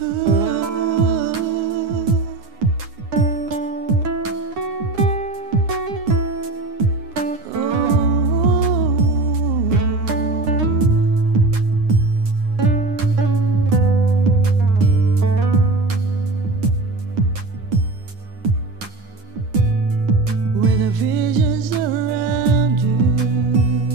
Ooh.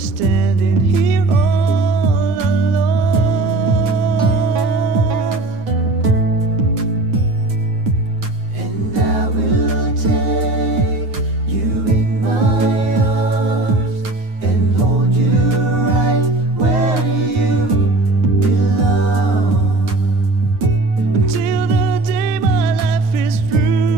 Was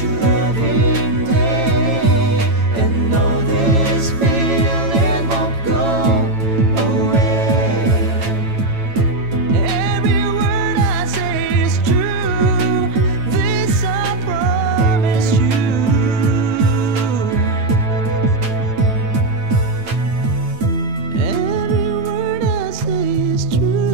you.